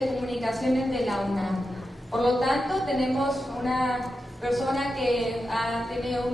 de Comunicaciones de la UNAM. Por lo tanto, tenemos una persona que ha tenido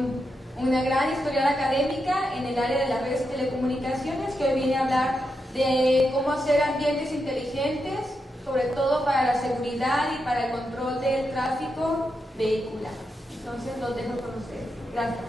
una gran historia académica en el área de las redes de telecomunicaciones, que hoy viene a hablar de cómo hacer ambientes inteligentes, sobre todo para la seguridad y para el control del tráfico vehicular. Entonces, los dejo con ustedes. Gracias.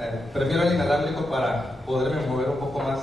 Eh, prefiero el inalámbrico para poderme mover un poco más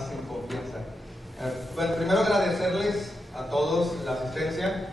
bueno, primero agradecerles a todos la asistencia.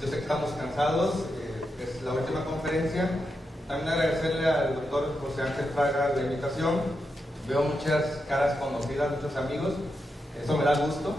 yo sé que estamos cansados, eh, es la última conferencia. También agradecerle al doctor José Ángel Fraga la invitación. Veo muchas caras conocidas, muchos amigos. Eso me da gusto.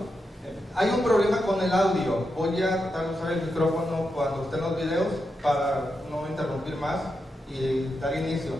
Hay un problema con el audio. Voy a tratar de usar el micrófono cuando estén los videos para no interrumpir más y dar inicio.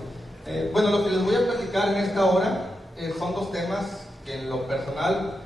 Eh, bueno, lo que les voy a platicar en esta hora eh, son dos temas que en lo personal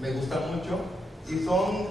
me gustan mucho y son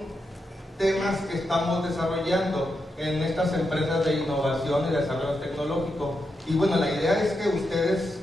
temas que estamos desarrollando en estas empresas de innovación y desarrollo tecnológico. Y bueno, la idea es que ustedes,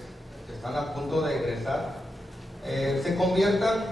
que están a punto de egresar, eh, se conviertan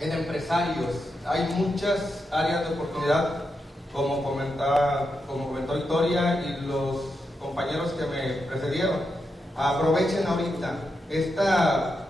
en empresarios. Hay muchas áreas de oportunidad, como, comentaba, como comentó Victoria y los compañeros que me precedieron Aprovechen ahorita. Esta es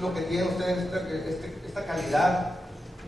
lo que tienen ustedes, esta, este, esta calidad,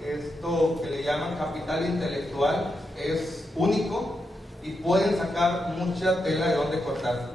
esto que le llaman capital intelectual, es único y pueden sacar mucha tela de donde cortar.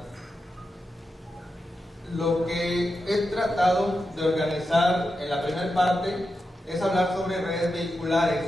Lo que he tratado de organizar en la primera parte es hablar sobre redes vehiculares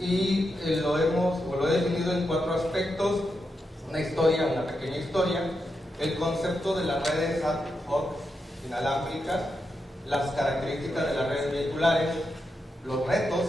y eh, lo hemos o lo he definido en cuatro aspectos, una historia, una pequeña historia, el concepto de las redes ad hoc inalámbricas, las características de las redes vehiculares, los retos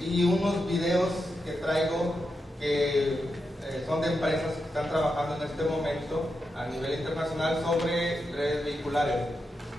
y unos videos que traigo que eh, son de empresas que están trabajando en este momento a nivel internacional sobre redes vehiculares.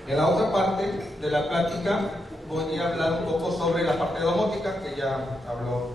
En la otra parte de la plática voy a hablar un poco sobre la parte domótica, que ya habló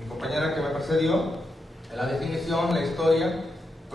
mi compañera que me precedió, la definición, la historia,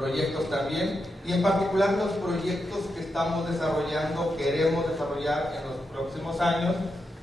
proyectos también, y en particular los proyectos que estamos desarrollando, queremos desarrollar en los próximos años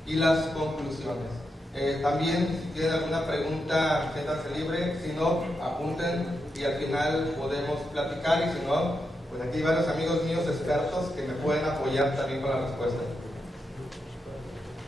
y las conclusiones. Eh, también si tienen alguna pregunta, siéntanse libre, si no, apunten y al final podemos platicar y si no, pues aquí hay varios amigos míos expertos que me pueden apoyar también con la respuesta.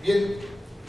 Bien,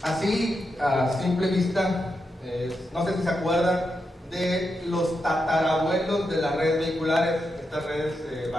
así a simple vista, eh, no sé si se acuerdan, de los tatarabuelos de las redes vehiculares, estas redes eh,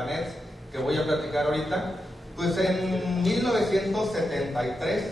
que voy a platicar ahorita. Pues en 1973,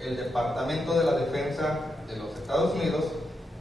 el Departamento de la Defensa de los Estados Unidos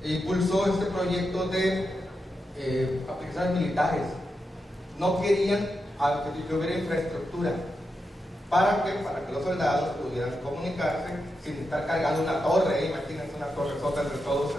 impulsó este proyecto de eh, aplicaciones militares. No querían que hubiera infraestructura. ¿Para qué? Para que los soldados pudieran comunicarse sin estar cargando una torre. Imagínense una torre sota entre todos,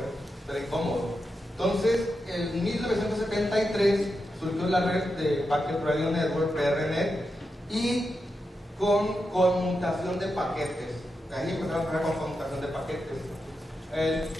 sería incómodo. Entonces, en 1973 surgió la red de Packet Radio Network, PRNet, y con conmutación de paquetes. Ahí empezaron a trabajar con conmutación de paquetes.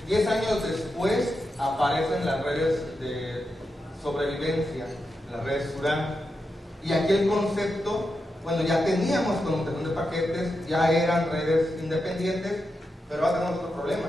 diez años después aparecen las redes de sobrevivencia, las redes SURAN. Y aquí el concepto, bueno, ya teníamos conmutación de paquetes, ya eran redes independientes, pero ahora tenemos otro problema.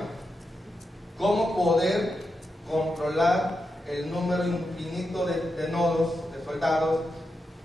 ¿Cómo poder controlar el número infinito de, nodos, de soldados.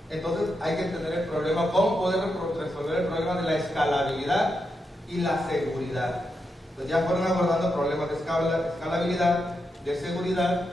Entonces hay que tener el problema, cómo poder resolver el problema de la escalabilidad y la seguridad. Entonces ya fueron abordando problemas de escalabilidad, de seguridad.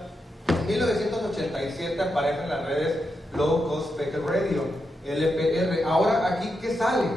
En 1987 aparecen las redes Low Cost Spectrum Radio, LPR. Ahora aquí, ¿qué sale?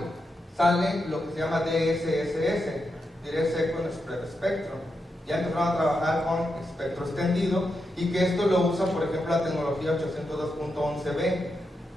Sale lo que se llama DSSS, Direct Second Spectrum ya empezaron a trabajar con espectro extendido y que esto lo usa, por ejemplo, la tecnología 802.11b,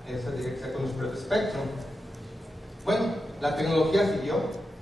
ese Direct Second Spectrum. Bueno, la tecnología siguió,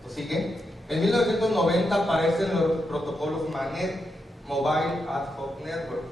sigue. En 1990 aparecen los protocolos MANET, Mobile Ad Hoc Network.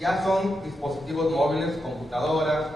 Ya son dispositivos móviles, computadoras,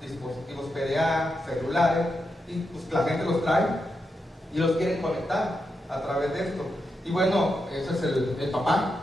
dispositivos PDA, celulares, y pues la gente los trae y los quieren conectar a través de esto. Y bueno, ese es el, papá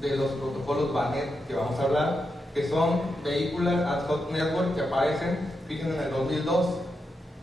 de los protocolos BANET que vamos a hablar, que son Vehicular Ad Hoc Network que aparecen, fíjense, en el 2002.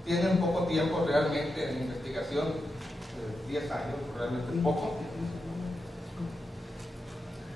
Tienen poco tiempo realmente en investigación, 10 10 años, realmente poco.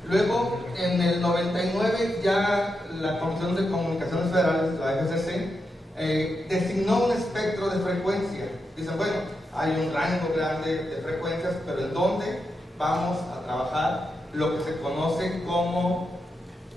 Luego, en el 99, ya la Comisión de Comunicaciones Federales, la FCC, eh, designó un espectro de frecuencia. Dicen, bueno, hay un rango grande de frecuencias, pero ¿en dónde vamos a trabajar lo que se conoce como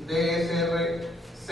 DSRC,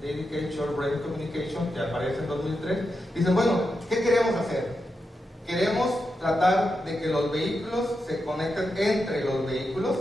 Dedicated Short Range Communication, que aparece en 2003? Dicen, bueno, ¿qué queremos hacer? Queremos tratar de que los vehículos se conecten entre los vehículos,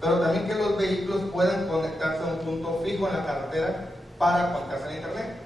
pero también que los vehículos puedan conectarse a un punto fijo en la carretera para conectarse a Internet.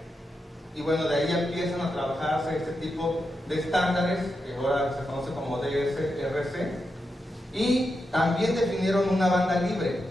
Y bueno, de ahí empiezan a trabajarse este tipo de estándares, que ahora se conoce como DSRC, y también definieron una banda libre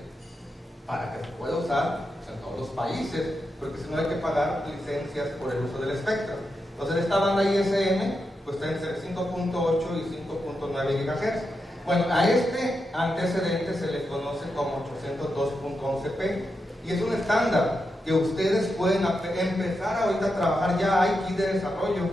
para que se pueda usar en todos los países, porque si no hay que pagar licencias por el uso del espectro. Entonces, esta banda ISM pues está entre 5.8 y 5.9 GHz. Bueno, a este antecedente se le conoce como 802.11p y es un estándar que ustedes pueden empezar ahorita a trabajar, ya hay kit de desarrollo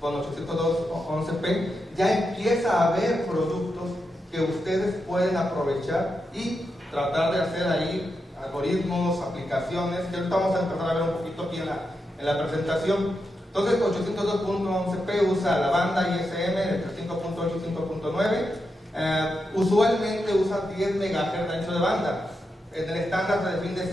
con 802.11p, ya empieza a haber productos que ustedes pueden aprovechar y tratar de hacer ahí algoritmos, aplicaciones, que ahorita vamos a empezar a ver un poquito aquí en la, en la presentación. Entonces 802.11p usa la banda ISM entre 5.8 y 5.9 eh, usualmente usa 10 MHz de ancho de banda. En el estándar se define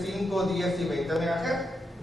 5, 10 y 20 MHz.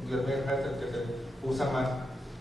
10 MHz es el que se usa más.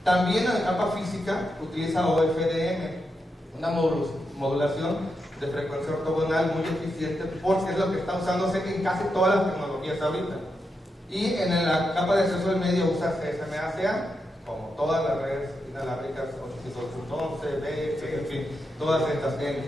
También en la capa física utiliza OFDM, una modulación de frecuencia ortogonal muy eficiente porque es lo que está usándose en casi todas las tecnologías ahorita. Y en la capa de acceso al medio usa CSMA-CA, como todas las redes inalámbricas 802.11, B, en fin, todas estas N.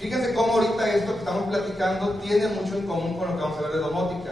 Fíjense cómo ahorita esto que estamos platicando tiene mucho en común con lo que vamos a ver de domótica.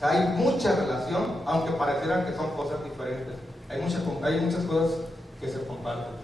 Hay mucha relación, aunque parecieran que son cosas diferentes. Hay, hay muchas cosas que se comparten.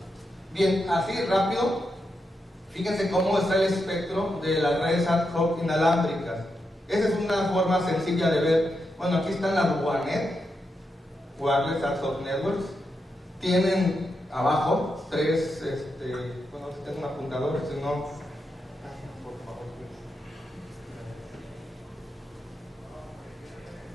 Bien, así rápido, fíjense cómo está el espectro de las redes ad hoc inalámbricas. Esa es una forma sencilla de ver. Bueno, aquí están las WANET, Wireless Ad Hoc Networks. Tienen abajo tres, este, bueno, tengo un apuntador, si no,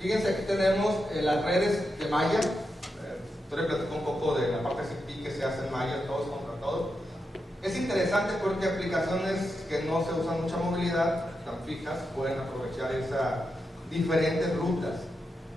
Fíjense, aquí tenemos eh, las redes de Maya. Eh, le platico un poco de la parte CP que se hace en Maya, todos contra todos. Es interesante porque aplicaciones que no se usan mucha movilidad, tan fijas, pueden aprovechar esas diferentes rutas.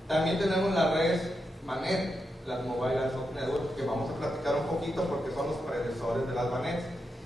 También tenemos las redes MANET, las Mobile Soft Network, que vamos a platicar un poquito porque son los predecesores de las MANET.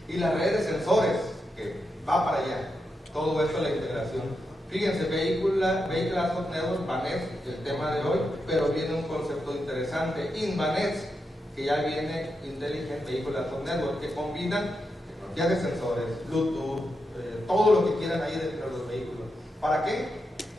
Y las redes sensores, que va para allá. Todo esto la integración Fíjense, Vehicular, of Network, VANES, el tema de hoy, pero viene un concepto interesante, InVANES, que ya viene Intelligent Vehicle of Network, que combinan tecnología de sensores, Bluetooth, eh, todo lo que quieran ahí dentro de los vehículos. ¿Para qué?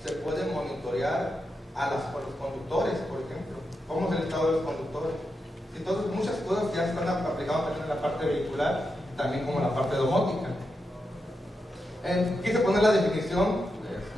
Se puede monitorear a, los conductores, por ejemplo. ¿Cómo es el estado de los conductores? Entonces, muchas cosas ya están aplicadas también en la parte vehicular, también como en la parte domótica. quise poner la definición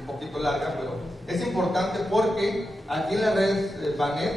poquito larga, pero es importante porque aquí en las redes eh, BANET,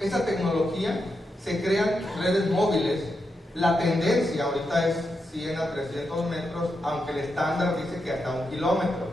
esa tecnología se crean redes móviles. La tendencia ahorita es 100 a 300 metros, aunque el estándar dice que hasta un kilómetro.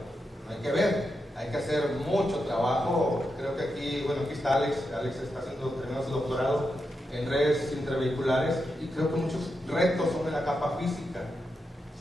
Hay que ver, hay que hacer mucho trabajo. Creo que aquí, bueno, aquí está Alex, Alex está haciendo terminando su doctorado en redes intravehiculares y creo que muchos retos son en la capa física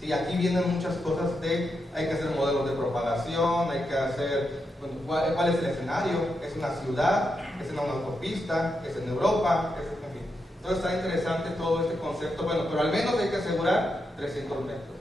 y aquí vienen muchas cosas de, hay que hacer modelos de propagación, hay que hacer, ¿cuál, es el escenario? ¿Es una ciudad? ¿Es en una autopista? ¿Es en Europa? ¿Es en? Entonces está interesante todo este concepto, bueno, pero al menos hay que asegurar 300 metros.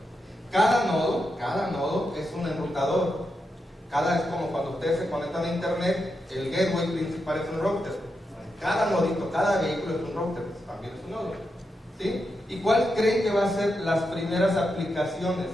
Cada nodo, cada nodo es un enrutador. Cada es como cuando ustedes se conectan a internet, el gateway principal es un router. Cada nodito, cada vehículo es un router, también es un nodo. ¿Sí? ¿Y cuál creen que va a ser las primeras aplicaciones?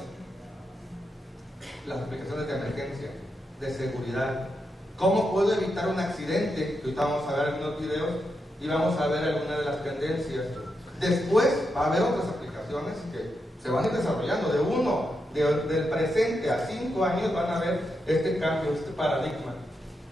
Las aplicaciones de emergencia, de seguridad. ¿Cómo puedo evitar un accidente? Ahorita vamos a ver algunos videos y vamos a ver algunas de las tendencias. Después va a haber otras aplicaciones que se van a ir desarrollando. De uno, del presente a cinco años van a ver este cambio, este paradigma.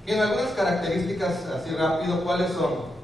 Bien, algunas características así rápido, ¿cuáles son?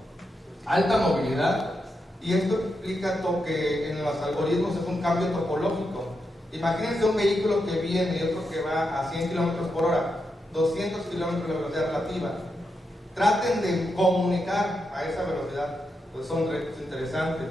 Alta movilidad, Y esto implica que en los algoritmos es un cambio topológico. Imagínense un vehículo que viene y otro que va a 100 kilómetros por hora, 200 kilómetros de velocidad relativa. Traten de comunicar a esa velocidad, pues son retos interesantes.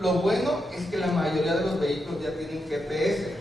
lo bueno es que la mayoría de los vehículos ya tienen GPS.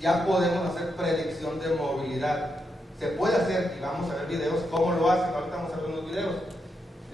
Ya podemos hacer predicción de movilidad. Se puede hacer, y vamos a ver videos, cómo lo hacen. Ahorita vamos a ver unos videos.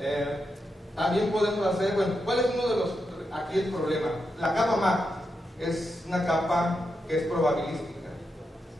Eh, también podemos hacer, bueno, ¿cuál es uno de los, aquí el problema? La capa MAC es una capa que es probabilística.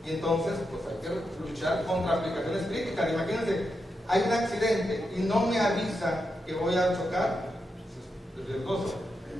Y entonces, pues hay que luchar contra aplicaciones críticas. Imagínense, hay un accidente y no me avisa que voy a chocar, pues, es riesgoso.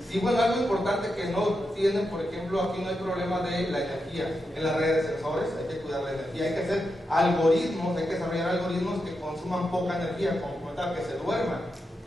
Y bueno, algo importante que no tienen, por ejemplo, aquí no hay problema de la energía en las redes de sensores, hay que cuidar la energía, hay que hacer algoritmos, hay que desarrollar algoritmos que consuman poca energía, como comentar, que se duerman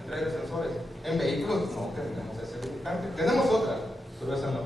sensores. En vehículos no tenemos ese limitante, tenemos otras, pero esa no.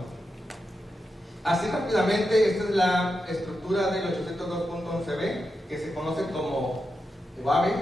Así rápidamente, esta es la estructura del 802.11b, que se conoce como WAVE,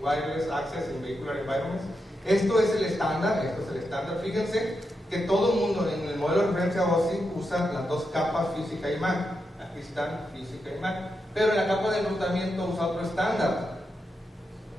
Wireless Access in Vehicular Environments. Esto es el estándar, esto es el estándar. Fíjense que todo el mundo en el modelo de referencia OSI usa las dos capas física y MAC. Aquí están física y MAC. Pero en la capa de enrutamiento usa otro estándar,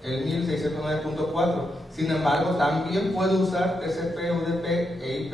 el 1609.4. Sin embargo, también puede usar TCP, UDP e IP.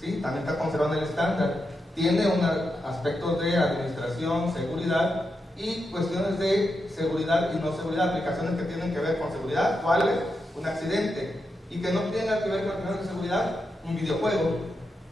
¿sí? También está conservando el estándar. Tiene un aspecto de administración, seguridad y cuestiones de seguridad y no seguridad, aplicaciones que tienen que ver con seguridad, cuáles, un accidente, y que no tenga que ver con seguridad, un videojuego,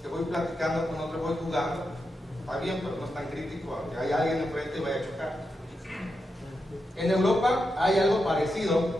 que voy platicando con otro, voy jugando, está bien, pero no es tan crítico, que hay alguien enfrente y vaya a chocar. En Europa hay algo parecido,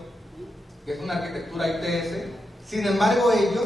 que es una arquitectura ITS, sin embargo ellos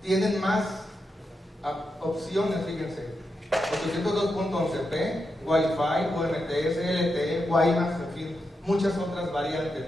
tienen más opciones, fíjense, 802.11p, Wi-Fi, UMTS, LTE, WiMAX, en fin, muchas otras variantes.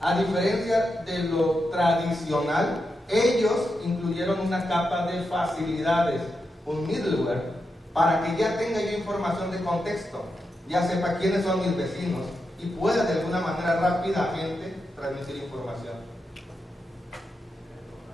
A diferencia de lo tradicional, ellos incluyeron una capa de facilidades, un middleware, para que ya tenga yo información de contexto, ya sepa quiénes son mis vecinos y pueda de alguna manera rápidamente transmitir información.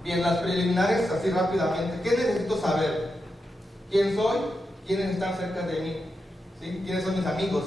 Bien, las preliminares, así rápidamente. ¿Qué necesito saber? ¿Quién soy? quiénes están cerca de mí, quiénes son mis amigos,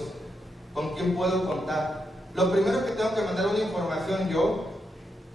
con quién puedo contar. Lo primero que tengo que mandar una información yo,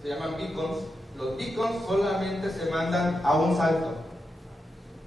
se llaman beacons, los beacons solamente se mandan a un salto.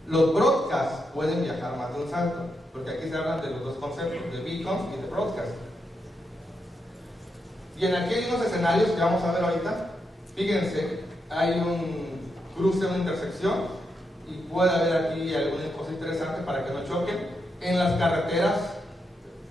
Los broadcasts pueden viajar más de un salto, porque aquí se hablan de los dos conceptos, de beacons y de broadcast. Y en aquí unos escenarios que vamos a ver ahorita. Fíjense, hay un cruce, una intersección, y puede haber aquí alguna cosa interesante para que no choquen. En las carreteras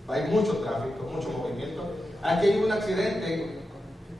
hay mucho tráfico, mucho movimiento. Aquí hay un accidente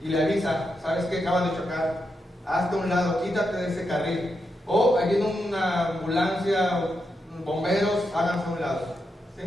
y le avisa, ¿sabes qué? Acaban de chocar. Hazte un lado, quítate de ese carril. O hay una ambulancia, bomberos, háganse a un lado. ¿sí?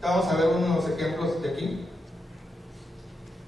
Vamos a ver unos ejemplos de aquí.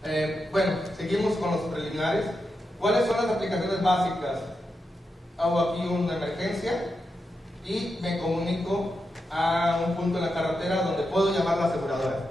Eh, bueno, seguimos con los preliminares. ¿Cuáles son las aplicaciones básicas? Hago aquí una emergencia, y me comunico a un punto en la carretera donde puedo llamar a la aseguradora.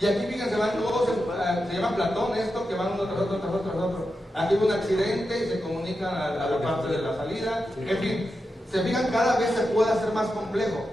Y aquí fíjense, van todos, eh, se llama Platón esto, que van uno tras otro, tras otro, tras otro. Aquí hubo un accidente y se comunican a, la parte de la salida. En fin, se fijan, cada vez se puede hacer más complejo.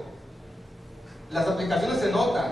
Las aplicaciones se notan.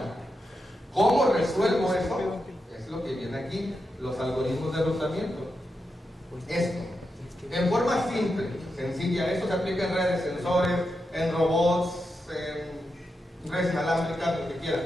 ¿Cómo resuelvo eso? Lo que viene aquí, los algoritmos de rozamiento. Esto. En forma simple, sencilla, esto se aplica en redes, sensores, en robots, en redes inalámbricas, lo que quieran.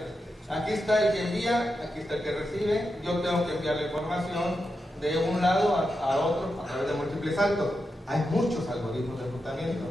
Aquí está el que envía, aquí está el que recibe, yo tengo que enviar la información de un lado a, otro a través de múltiples saltos. Hay muchos algoritmos de reclutamiento,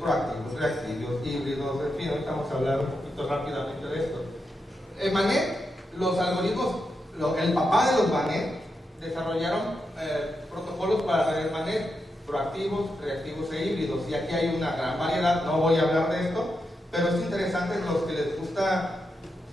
proactivos, reactivos, híbridos, en fin, ahorita vamos a hablar un poquito rápidamente de esto. Manet, los algoritmos, el papá de los Manet desarrollaron eh, protocolos para redes manet, proactivos, reactivos e híbridos. Y aquí hay una gran variedad, no voy a hablar de esto, pero es interesante los que les gusta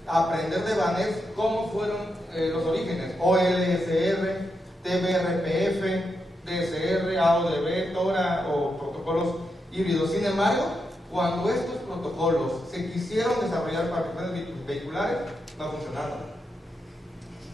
aprender de Banet cómo fueron eh, los orígenes, OLSR, TBRPF, DSR, AODB, TORA o protocolos híbridos. Sin embargo, cuando estos protocolos se quisieron desarrollar para aplicaciones vehiculares, no funcionaron.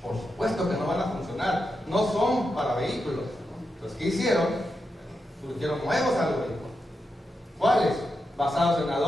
Por supuesto que no van a funcionar, no son para vehículos. Entonces, ¿qué hicieron? surgieron nuevos algoritmos. ¿Cuáles? Basados en ad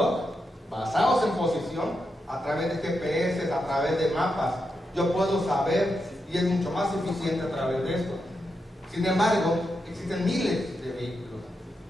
basados en posición, a través de GPS, a través de mapas. Yo puedo saber y es mucho más eficiente a través de esto. Sin embargo, existen miles de vehículos.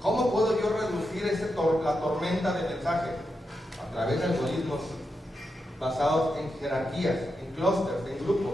¿Cómo puedo yo reducir ese la tormenta de mensajes? A través de algoritmos basados en jerarquías, en clústeres, en grupos.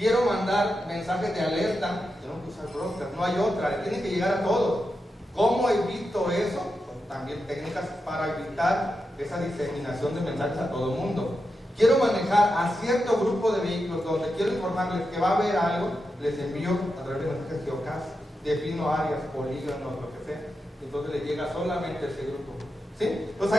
Quiero mandar mensajes de alerta, tengo que usar broker, no hay otra, tiene que llegar a todos. ¿Cómo evito eso? también técnicas para evitar esa diseminación de mensajes a todo el mundo. Quiero manejar a cierto grupo de vehículos donde quiero informarles que va a haber algo, les envío a través de mensajes geocast, defino áreas, polígonos, lo que sea. Entonces les llega solamente ese grupo. ¿Sí? Entonces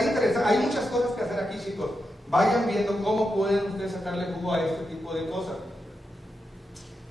hay, hay muchas cosas que hacer aquí, chicos. Vayan viendo cómo pueden ustedes sacarle jugo a este tipo de cosas.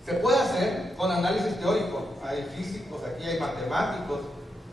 Se puede hacer con análisis teórico. Hay físicos, aquí hay matemáticos.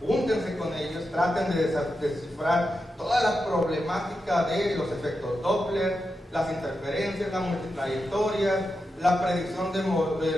Júntense con ellos, traten de descifrar toda la problemática de los efectos Doppler, las interferencias, las multitrayectorias, la predicción de,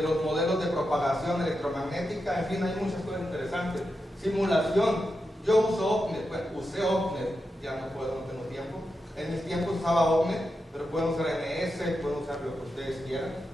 los modelos de propagación electromagnética, en fin, hay muchas cosas interesantes. Simulación, yo uso OPNET, pues, usé OPNET, ya no puedo, no tengo tiempo. En mis tiempos usaba OPNET, pero pueden usar NS, pueden usar lo que ustedes quieran.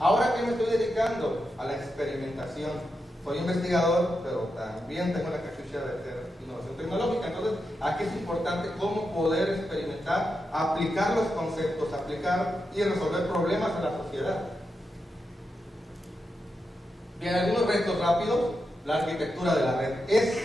Ahora que me estoy dedicando a la experimentación, soy investigador, pero también tengo la cachucha de hacer innovación tecnológica. Entonces, aquí es importante cómo poder experimentar, aplicar los conceptos, aplicar y resolver problemas en la sociedad. Bien, algunos retos rápidos. La arquitectura de la red es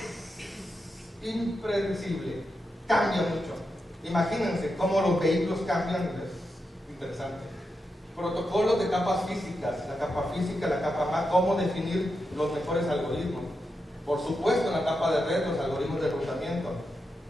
impredecible, cambia mucho. Imagínense cómo los vehículos cambian, es interesante. Protocolos de capas físicas, la capa física, la capa más, cómo definir los mejores algoritmos. Por supuesto, la capa de red, los algoritmos de rutamiento,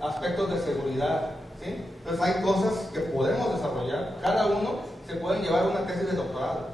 aspectos de seguridad. ¿sí? Entonces, hay cosas que podemos desarrollar. Cada uno se puede llevar una tesis de doctorado.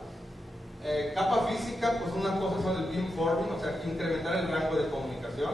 Eh, capa física, pues una cosa son el beamforming, o sea, incrementar el rango de comunicación,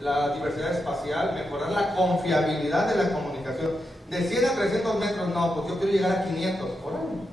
la diversidad espacial, mejorar la confiabilidad de la comunicación. De 100 a 300 metros, no, pues yo quiero llegar a 500.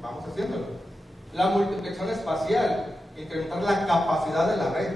vamos haciéndolo. La multiplicación espacial, incrementar la capacidad de la red.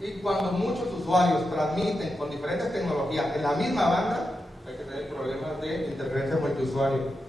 Y cuando muchos usuarios transmiten con diferentes tecnologías en la misma banda, hay que tener problemas de interferencia multiusuario.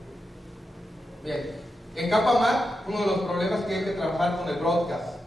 Bien, en capa MAC, uno de los problemas que hay que trabajar con el broadcast.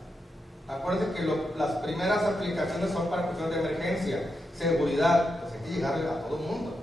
Acuérdense que las primeras aplicaciones son para cuestiones de emergencia, seguridad, pues hay que llegarle a todo el mundo.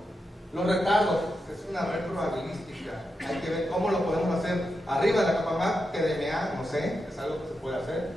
Los retardos, es una red probabilística. Hay que ver cómo lo podemos hacer arriba de la capa más que DMA, no sé, es algo que se puede hacer.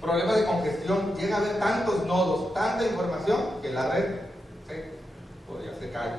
Problemas de congestión, llega a haber tantos nodos, tanta información que la red podría, se cae,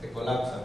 se colapsa.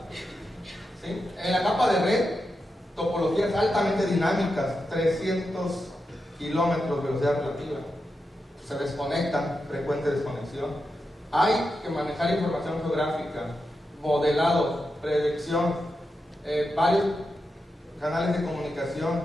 En la capa de red, topologías altamente dinámicas, 300 kilómetros de velocidad relativa. Se desconectan, frecuente desconexión. Hay que manejar información geográfica, modelado, predicción, eh, varios canales de comunicación,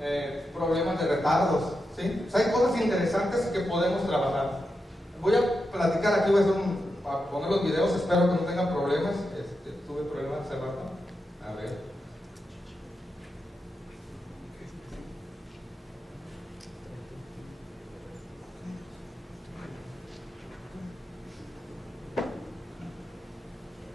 eh, problemas de retardos. ¿sí? hay cosas interesantes que podemos trabajar. Voy a platicar aquí, voy a, poner los videos, espero que no tengan problemas.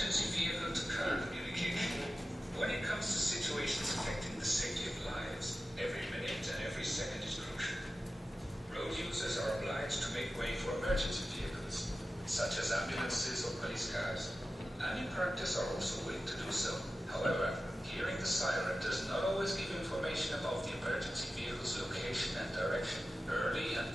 Texas.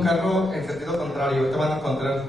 un carro en sentido contrario, este va a encontrar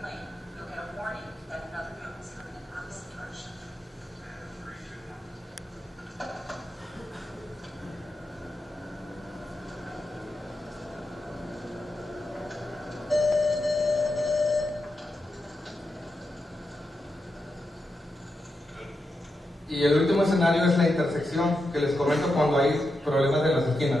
Y el último escenario es la intersección, que les comento cuando hay problemas de las esquinas.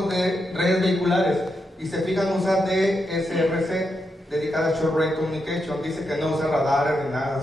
de redes vehiculares y se fijan usar DSRC, dedicada a Shortwave Communication, dice que no usa radares ni nada.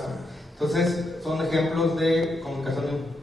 Entonces, son ejemplos de comunicación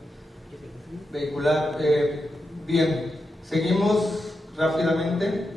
vehicular. Eh, bien, seguimos rápidamente.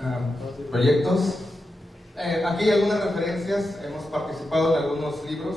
Ah, proyectos. Eh, aquí hay algunas referencias, hemos participado en algunos libros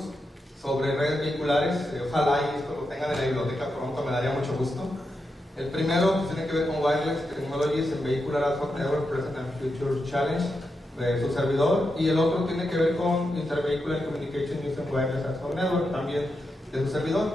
sobre redes vehiculares, eh, ojalá y esto lo tengan en la biblioteca pronto, me daría mucho gusto. El primero pues, tiene que ver con Wireless Technologies en Vehicular Network Present and Future Challenge de su servidor y el otro tiene que ver con Intervehicular Communication Using Wireless Asphalt Network también de su servidor.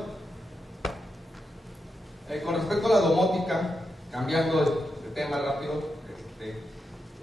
Eh, con respecto a la domótica, cambiando de, tema rápido, este,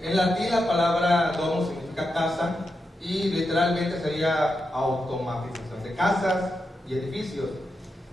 en latín la palabra domo significa casa y literalmente sería automatización de casas y edificios.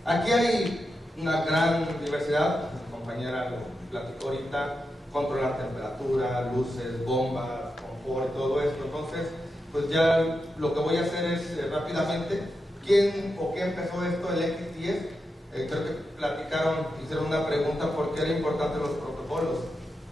Aquí hay una gran diversidad, compañera lo platicó ahorita, controlar temperatura, luces, bombas, confort todo esto. Entonces, pues ya lo que voy a hacer es eh, rápidamente, ¿quién o qué empezó esto, el X10? Eh, creo que platicaron, hicieron una pregunta por qué era importante los protocolos.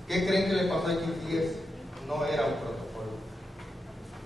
¿Qué creen que le pasó a X10? No era un protocolo.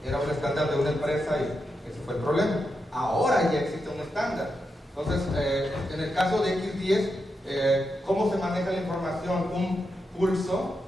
Era un estándar de una empresa y ese fue el problema. Ahora ya existe un estándar. Entonces, eh, en el caso de X10, eh, ¿cómo se maneja la información? Un pulso,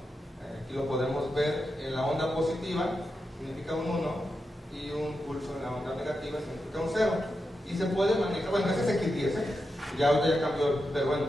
aquí lo podemos ver en la onda positiva, significa un 1, y un pulso en la onda negativa significa un 0. Y se puede manejar, bueno, ese es X10, ya ahorita ya cambió, pero bueno,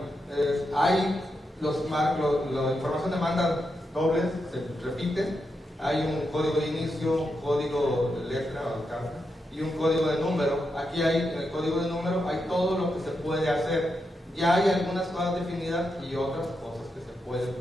hay los marcos, la información de banda dobles, se repite, hay un código de inicio, un código de letra o carta y un código de número. Aquí hay, en el código de número, hay todo lo que se puede hacer. Ya hay algunas cosas definidas y otras cosas que se pueden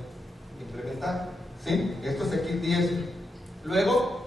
implementar. ¿Sí? Esto es X10. Luego,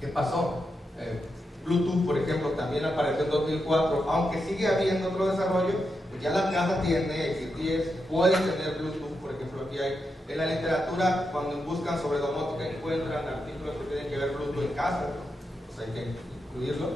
¿qué pasó? Eh, Bluetooth, por ejemplo, también apareció en 2004, aunque sigue habiendo otro desarrollo, pues ya la casa tiene X10, puede tener Bluetooth, por ejemplo, aquí hay, en la literatura, cuando buscan sobre domótica, encuentran artículos que tienen que ver Bluetooth en casa, pues hay que incluirlo.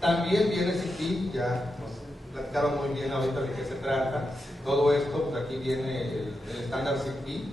También viene CP, ya nos platicaron muy bien ahorita de qué se trata, todo esto, pues aquí viene el, estándar CP,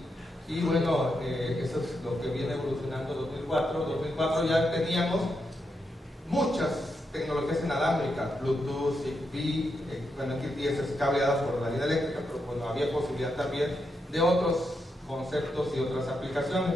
y bueno, eh, eso es lo que viene evolucionando 2004, 2004 ya teníamos muchas tecnologías inalámbricas, Bluetooth, Zigbee, eh, bueno, X10 es cableada por la línea eléctrica, pero bueno, había posibilidad también de otros conceptos y otras aplicaciones.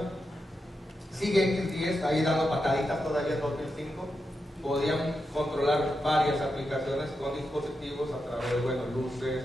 Sigue X10 ahí dando pataditas todavía en 2005. Podían controlar varias aplicaciones con dispositivos a través de bueno, luces,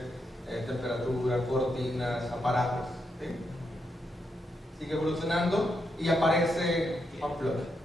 eh, temperatura, cortinas, aparatos. Sigue evolucionando y aparece Upload.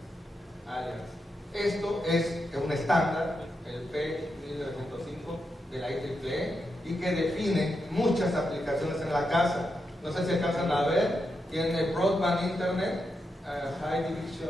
Esto es un estándar, el P1905 de la IEEE, y que define muchas aplicaciones en la casa. No sé si alcanzan a ver, tiene broadband internet, uh, high division,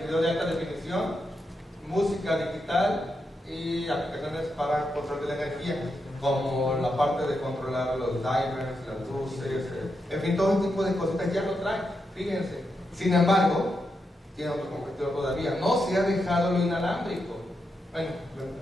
video de alta definición, música digital y aplicaciones para control de la energía, como la parte de controlar los dimers, las luces, eh, en fin, todo tipo de cositas ya lo trae, fíjense. Sin embargo, tiene otro competidor todavía. No se ha dejado lo inalámbrico. Bueno,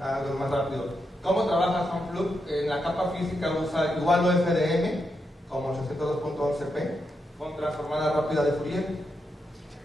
algo más rápido. ¿Cómo trabaja Sunfloop? En la capa física usa el dual FDM, como 802.11p, con transformada rápida de Fourier.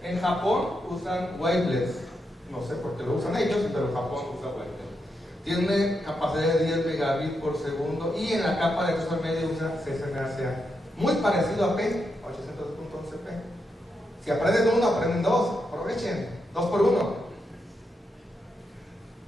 En Japón usan wavelets. No sé por qué lo usan ellos, pero Japón usa wavelets. Tiene capacidad de 10 megabits por segundo y en la capa de acceso medio usa CSMA, muy parecido a P, 802.11p. Si aprenden uno, aprenden dos. Aprovechen. Dos por uno.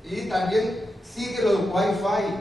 Y también sigue lo de Wi-Fi.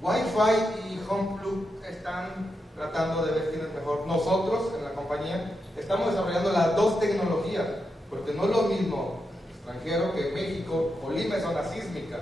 Wi-Fi y HomePlug están tratando de ver quién es mejor. Nosotros, en la compañía, estamos desarrollando las dos tecnologías. Porque no es lo mismo extranjero que México. o Lima es zona sísmica.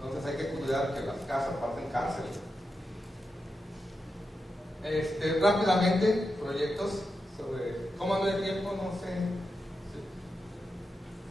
Entonces hay que cuidar que las casas pasen cárcel. Este, rápidamente, proyectos sobre cómo ando de tiempo, no sé.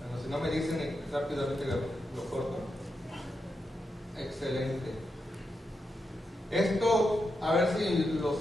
Bueno, si no me dicen rápidamente lo, lo corto. Excelente. Esto, a ver si los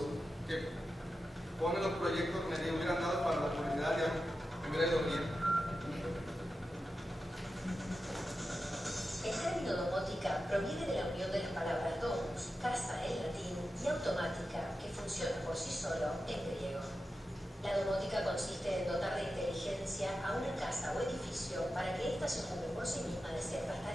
que ponen los proyectos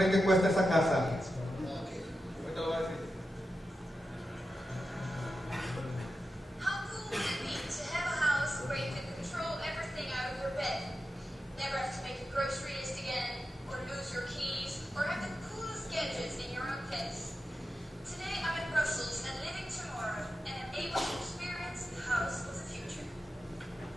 creen que cuesta esa casa?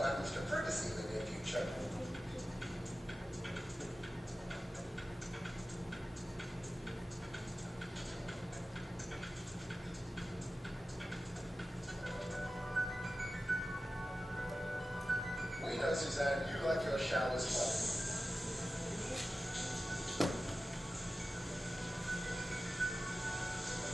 language to courtesy in the near future.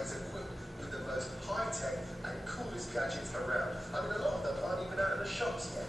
Is equipped with the most high-tech and coolest gadgets around. I mean, a lot of them aren't even out of the shops yet.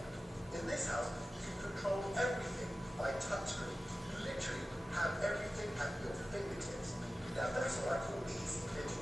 In this house, you can control everything by touchscreen. You literally have everything at your fingertips. Now that's what I call easy living.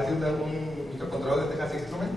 Parecido a un microcontrolador de Texas Instrument,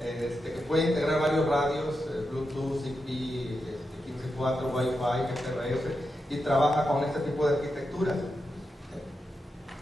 este, que puede integrar varios radios, eh, Bluetooth, ZigBee, este, 15.4, Wi-Fi, GPRS, y trabaja con este tipo de arquitecturas.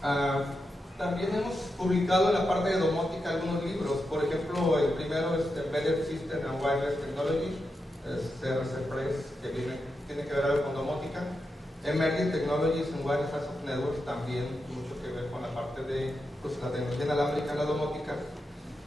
Ah, también hemos publicado en la parte de domótica algunos libros. Por ejemplo, el primero es Embedded System and Wireless Technology, es CRC Press, que viene- tiene que ver con domótica. Emerging Technologies and Wireless Access Networks, también mucho que ver con la parte de pues, la tecnología inalámbrica en la domótica.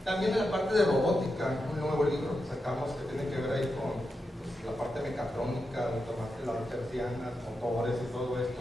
También en la parte de robótica, un nuevo libro que sacamos que tiene que ver ahí con pues, la parte mecatrónica, las tercianas, motores y todo esto.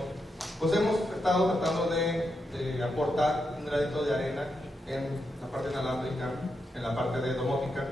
Pues hemos estado tratando de, de aportar un granito de arena en la parte inalámbrica, en la parte de domótica.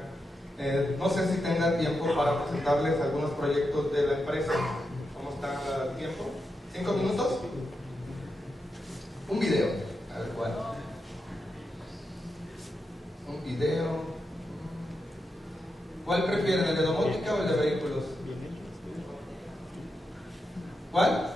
Eh, no sé si tenga tiempo para presentarles algunos proyectos de la empresa. ¿Cómo está el tiempo? ¿Cinco minutos? Un video. A ver cuál. Un video. ¿Cuál prefieren, el de domótica o el de vehículos? ¿Cuál?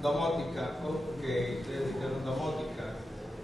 Domótica, ok, dijeron domótica.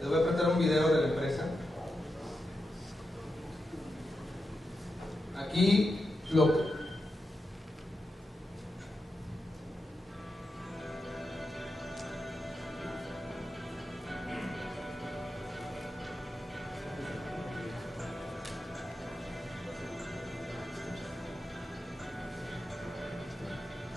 Les voy a presentar un video de la empresa. Aquí lo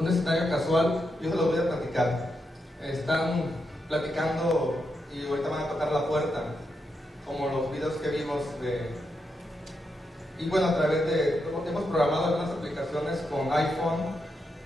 un escenario casual, yo se los voy a platicar. Están platicando y ahorita van a tocar la puerta, como los videos que vimos de... Y bueno, a través de... Hemos programado algunas aplicaciones con iPhone,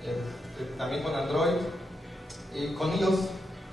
este, también con Android, y con iOS,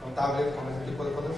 con tablets, con ese tipo de cosas.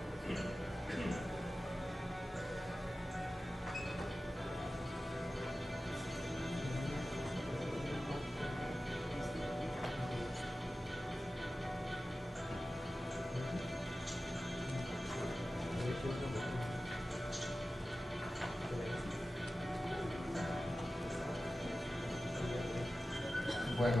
Bueno.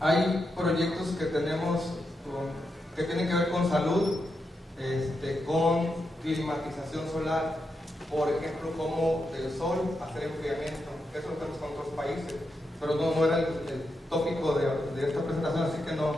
Hay proyectos que tenemos que tienen que ver con salud, este, con climatización solar, por ejemplo, como del sol hacer enfriamiento. Eso lo tenemos con otros países, pero no, era el, tópico de, esta presentación, así que no,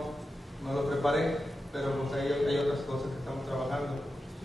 no lo preparé, pero pues hay, hay otras cosas que estamos trabajando.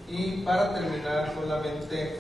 Y para terminar, solamente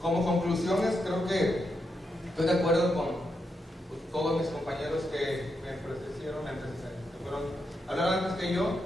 Como conclusiones, creo que estoy de acuerdo con pues, todos mis compañeros que me antecedieron, que fueron hablar antes que yo.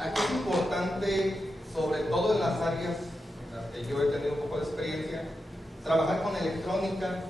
Aquí es importante, sobre todo en las áreas en las que yo he tenido un poco de experiencia, trabajar con electrónica,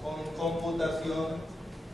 con computación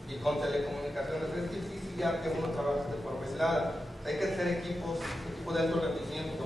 y con telecomunicaciones. Es difícil ya que uno trabaje de forma aislada. Hay que hacer equipos, equipos de alto rendimiento.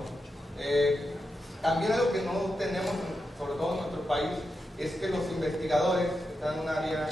Eh, también algo que no tenemos, sobre todo en nuestro país, es que los investigadores están en un área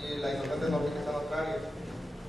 y la innovación tecnológica está en otra área.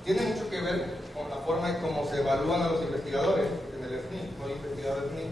Tiene mucho que ver con la forma en cómo se evalúan a los investigadores en el SNI. No investigadores SNI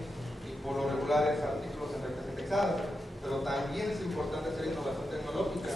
y por lo regular es artículos en redes indexadas. Pero también es importante hacer innovación tecnológica.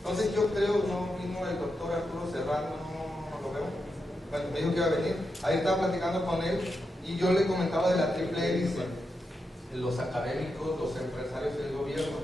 Entonces yo creo, no vino el doctor Arturo Serrano, no, no lo veo. Bueno, me dijo que iba a venir. Ahí estaba platicando con él y yo le comentaba de la triple hélice los académicos, los empresarios y el gobierno.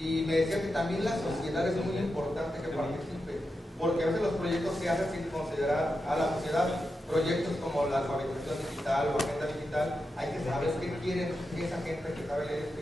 Y me decía que también la sociedad es muy importante que participe, porque a veces los proyectos se hacen sin considerar a la sociedad. Proyectos como la alfabetización digital o agenda digital, hay que saber qué quiere esa gente que sabe leer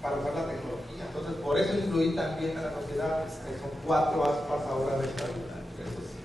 para usar la tecnología. Entonces, por eso incluí también a la sociedad, que son cuatro aspas ahora de estos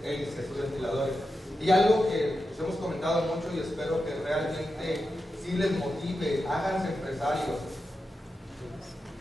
hélices, estos ventiladores. Y algo que pues, hemos comentado mucho y espero que realmente sí les motive, háganse empresarios.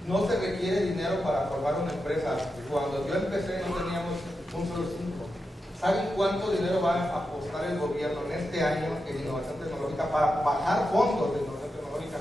No se requiere dinero para formar una empresa. Cuando yo empecé no teníamos un solo cinco. ¿Saben cuánto dinero va a apostar el gobierno en este año en innovación tecnológica para bajar fondos de innovación tecnológica?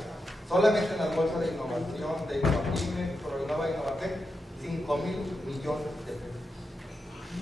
Solamente en las bolsas de innovación, de Innovatime, Proinova Innovatec, 5 mil millones de pesos.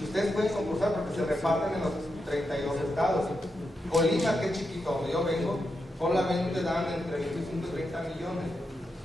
Y ustedes pueden concursar porque se reparten en los 32 estados. Colima, que chiquito, donde yo vengo, solamente dan entre 25 y 30 millones,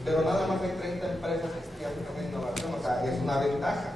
pero nada más hay 30 empresas que hacen innovación, o sea, es una ventaja.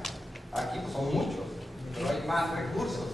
Aquí pues, son muchos, pero hay más recursos.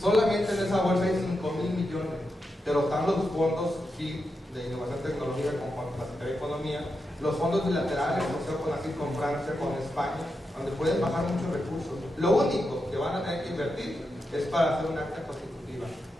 Solamente en esa bolsa hay 5 mil millones, pero están los fondos sí, de innovación tecnológica como la Secretaría de Economía, los fondos bilaterales, o sea, con así con Francia, con España, donde pueden bajar muchos recursos. Lo único que van a tener que invertir es para hacer un acta constitutiva.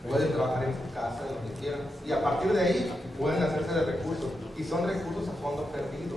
Pueden trabajar en su casa, de donde quieran, y a partir de ahí pueden hacerse de recursos, y son recursos a fondo perdido.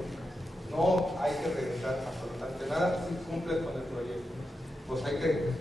No hay que regresar absolutamente nada si cumplen con el proyecto. Pues hay que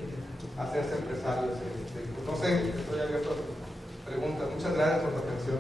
hacerse empresarios. este, no sé, estoy abierto a preguntas. Muchas gracias por su atención.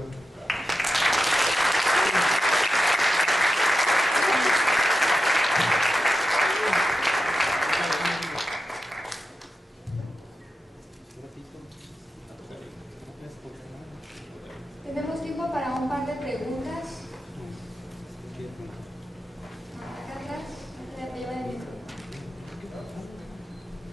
Tenemos tiempo para un par de preguntas. Acá atrás, acá te lleva el micro.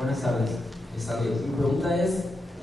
Buenas tardes. Esta- Mi pregunta es,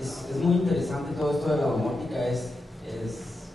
es, es muy interesante todo esto de la domótica, es, es,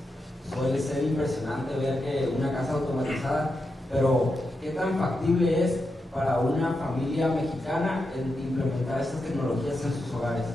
suele ser impresionante ver que una casa automatizada, pero ¿qué tan factible es para una familia mexicana el implementar estas tecnologías en sus hogares?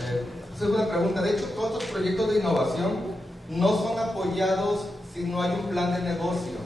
Eh, esa es una pregunta. De hecho, todos los proyectos de innovación no son apoyados si no hay un plan de negocio.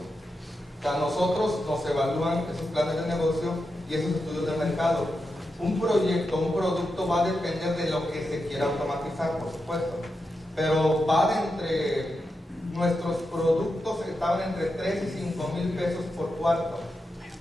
Sea, nosotros nos evalúan esos planes de negocio y esos estudios de mercado. Un proyecto, un producto va a depender de lo que se quiera automatizar, por supuesto. Pero va de entre, nuestros productos estaban entre 3 y 5 mil pesos por cuarto.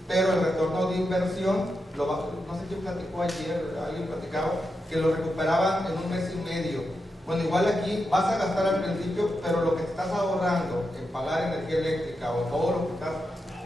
Pero el retorno de inversión, lo va- no sé quién platicó ayer, alguien platicaba, que lo recuperaban en un mes y medio. Bueno, igual aquí vas a gastar al principio, pero lo que estás ahorrando en pagar energía eléctrica o todo lo que estás,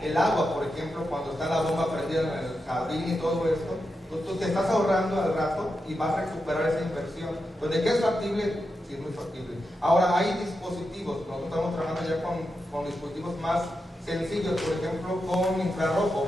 el agua, por ejemplo, cuando está la bomba prendida en el jardín y todo esto, tú, te estás ahorrando al rato y vas a recuperar esa inversión. Pues de qué es factible, sí es muy factible. Ahora hay dispositivos, nosotros estamos trabajando ya con, con dispositivos más sencillos, por ejemplo, con infrarrojo.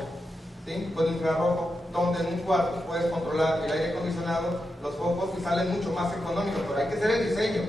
¿sí? Con infrarrojo, donde en un cuarto puedes controlar el aire acondicionado, los focos y sale mucho más económico, pero hay que hacer el diseño.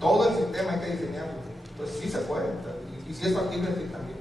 Todo el sistema hay que diseñarlo. Pues sí se puede, y, si es factible, sí también.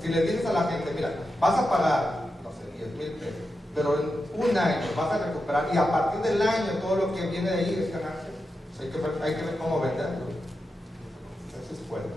Si le dices a la gente, mira, vas a pagar, no sé, 10 mil pesos, pero en un año vas a recuperar y a partir del año todo lo que viene de ahí es ganancia. Pues hay, que, ver- hay que ver cómo venderlo. Eso es fuerte.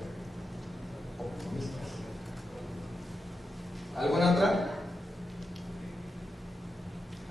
¿Alguna otra?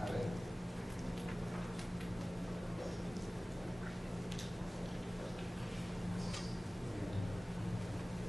A ver.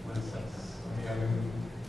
Buenas tardes. Eh,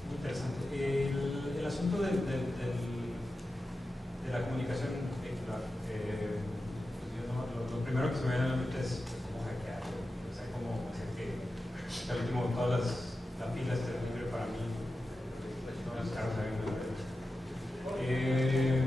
Muy interesante. El, el asunto del, del- del- de la comunicación vehicular. eh, pues yo no- lo, lo primero que se me viene a la mente es pues, cómo hackear. O sea, cómo hacer que al último todas las, la fila esté libre para mí. Todos los carros hagan muy bien. Eh,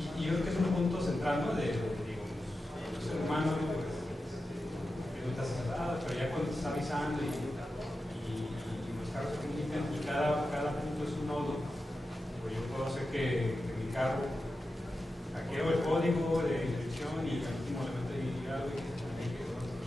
y, y yo creo que es un punto central ¿no? de, de, digamos, el ser humano, pues, este, que no está cerrada, pero ya cuando te está avisando y, y- y los carros se comunican y cada, cada punto es un nodo, pues yo puedo hacer que, que mi carro hackeo el código de dirección y al último le meto ahí algo y que se comunique con otros.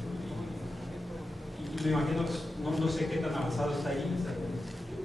Y, y me imagino que no, no sé qué tan avanzado está ahí. o sea,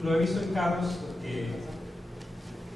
lo he visto en carros que,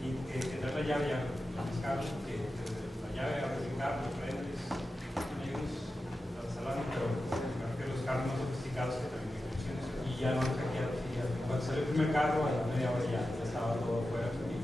y que, que trae la llave ya en los carros, que, que la llave abre el carro, lo prendes, hay unos las alarmas, pero me refiero a los carros más sofisticados que también hay funciones y ya no han hackeado. Y ya, cuando salió el primer carro, a la media hora ya, ya estaba todo afuera y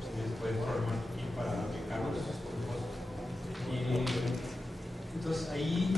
pues, después programar aquí para que carros Y entonces ahí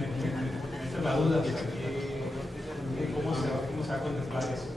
me, me, me, la duda que- de cómo, se cómo se va a contemplar eso.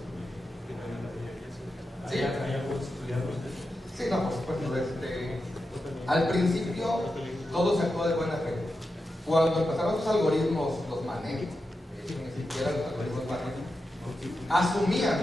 Sí. Sí, no, por supuesto. Este, al principio todo se actuó de buena fe. Cuando empezaron los algoritmos, los manejos, ni siquiera los algoritmos manejos, asumían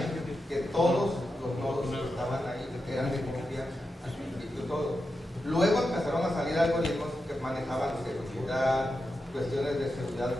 que todos los nodos que estaban ahí, que eran de confianza, al principio todo. Luego empezaron a salir algoritmos que manejaban seguridad, cuestiones de seguridad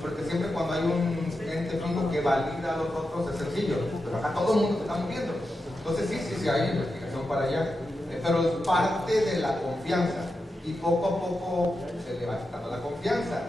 porque siempre cuando hay un ente fijo que valida a los otros es sencillo, pero acá todo el mundo se está moviendo. Entonces sí, sí, sí hay investigación para allá, eh, pero es parte de la confianza y poco a poco se le va quitando la confianza,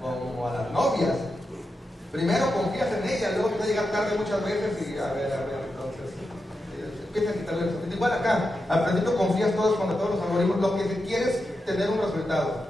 como a las novias. Primero confías en ella, luego te llegar tarde muchas veces y a ver, a ver, entonces eh, empieza a quitarle el. Igual acá, al principio confías todos cuando todos los algoritmos, lo que se quiere es tener un resultado.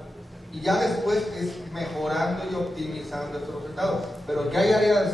Y ya después es mejorando y optimizando estos resultados. Pero que hay áreas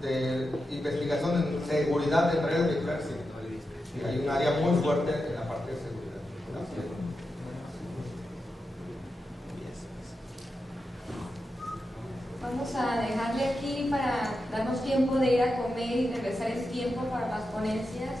de investigación en seguridad de redes vehiculares, sí. Hay un área muy fuerte en la parte de seguridad. Vamos a dejarle aquí para darnos tiempo de ir a comer y regresar en tiempo para las ponencias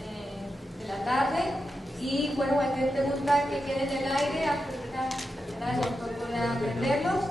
eh, de la tarde. Y bueno, cualquier pregunta que quede en el aire, aplica, gracias por, atenderlos.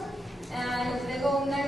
Ah, les una